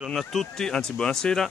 Buongiorno a tutti, anzi buonasera,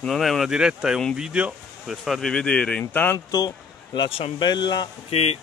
non è una diretta, è un video per farvi vedere intanto la ciambella che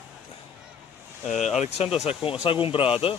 eh, Alexandra si è comprata.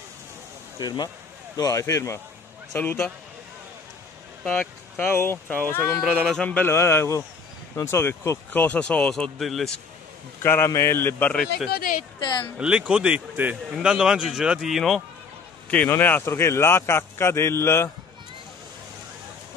Ferma, dove vai? Ferma, saluta. Tac, ciao, ciao, si è comprata la ciambella, non so che co cosa so, so delle caramelle, barrette. Le codette. Le codette. Intanto mangio il gelatino, che non è altro che la cacca del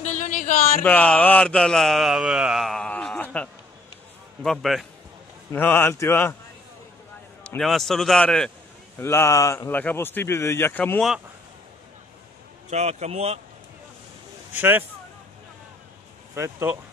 Dell'unicorno. Brava, guarda la... Vabbè, andiamo avanti, va. Andiamo a salutare la, la capostipite degli Accamua. Ciao Accamua. Chef. Perfetto.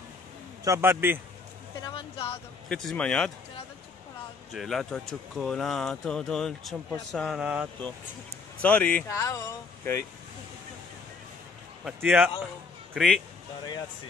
Ciao Barbie. Appena mangiato. Che ti sei mangiato? Gelato al cioccolato. Gelato al cioccolato, dolce un po' salato. Sorry? Ciao. Ok. Mattia. Ciao. Cri. Ciao ragazzi.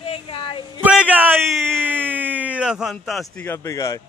Begai. Begai! La fantastica Begai.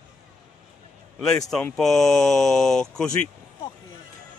Lei sta un po' così.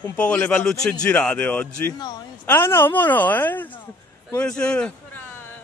Un po' con le pallucce girate oggi. No, io sto... Ah no, mo no, eh? No. Come se... ancora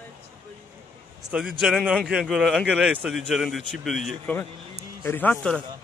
il cibo di... Sta digerendo anche, ancora, anche lei sta digerendo il cibo di ieri. Come? È rifatto la...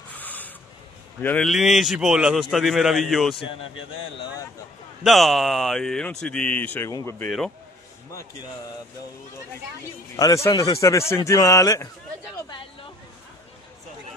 Gli anellini di cipolla sono stati meravigliosi. C'è una fiatella, guarda. Dai, non si dice, comunque è vero. In macchina abbiamo dovuto Alessandro si sta per sentire male.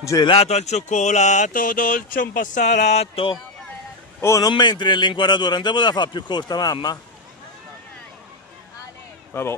Gelato al cioccolato, dolce un po' salato. Oh, non mi entri nell'inquadratura, te poteva fare più corta, mamma? Vabbè.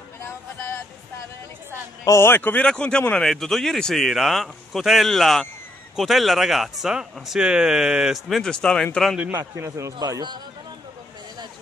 Oh, ecco, vi raccontiamo un aneddoto. Ieri sera, Cotella, Cotella ragazza, si è- mentre stava entrando in macchina, se non sbaglio, Stavo parlando con me, dai giù.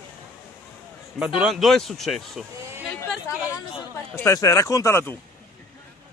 Ma durante, dove è successo? Nel parcheggio. Stavo andando sul parcheggio. Aspetta, aspetta, raccontala tu.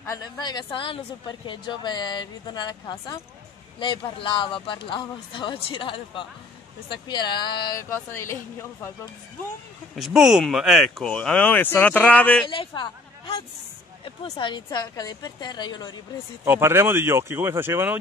Allora, in pratica stavo andando sul parcheggio per ritornare a casa. Lei parlava, parlava, stava a girare, fa. Questa qui era una cosa di legno, fa boom. Sboom, ecco, avevamo messo una Si gira trave. E lei fa. "Az", E poi stava iniziando a cadere per terra, io l'ho ripresa. Oh, parliamo degli occhi, come facevano?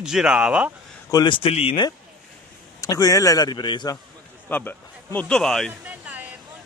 Girava con le stelline e quindi lei l'ha ripresa. Vabbè, mo dove vai?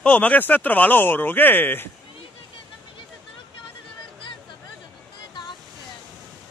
Oh, ma che stai a trovare l'oro? Che?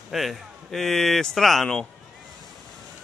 Eh, è strano.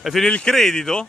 Hai finito il credito?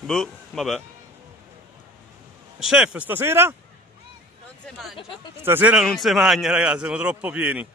Boh, vabbè. Chef, stasera? Non si mangia. Stasera non si mangia, ragazzi, siamo troppo pieni.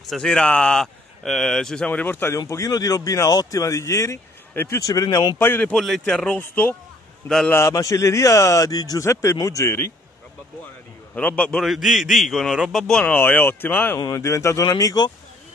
Stasera eh, ci siamo riportati un pochino di robina ottima di ieri e più ci prendiamo un paio di polletti arrosto dalla macelleria di Giuseppe Muggeri. roba buona, dico. Roba, di- dicono, roba buona, no, è ottima, è diventato un amico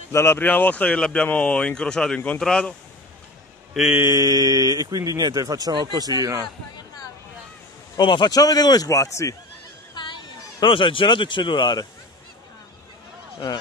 dalla prima volta che l'abbiamo incrociato, incontrato. E, e quindi niente, facciamo così. no. Oh, ma facciamo vedere come sguazzi. Però c'è il gelato e il cellulare. Eh.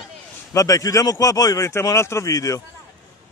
Vabbè, chiudiamo qua, poi mettiamo un altro video.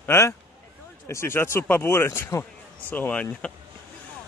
Eh? Eh sì, c'è zuppa pure, cioè, se lo magna.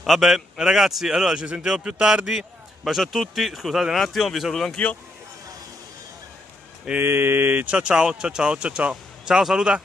Vabbè, ragazzi, allora ci sentiamo più tardi. Bacio a tutti, scusate un attimo, vi saluto anch'io. E ciao ciao, ciao ciao, ciao ciao. Ciao, saluta.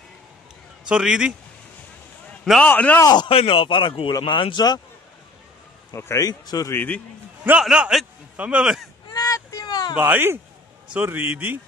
Sorridi. No, no, no, paraculo, mangia. Ok, sorridi. No, no, eh, fammi vedere. Un attimo! Vai, sorridi.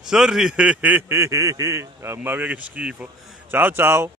Sorridi. Mamma mia che schifo. Ciao ciao.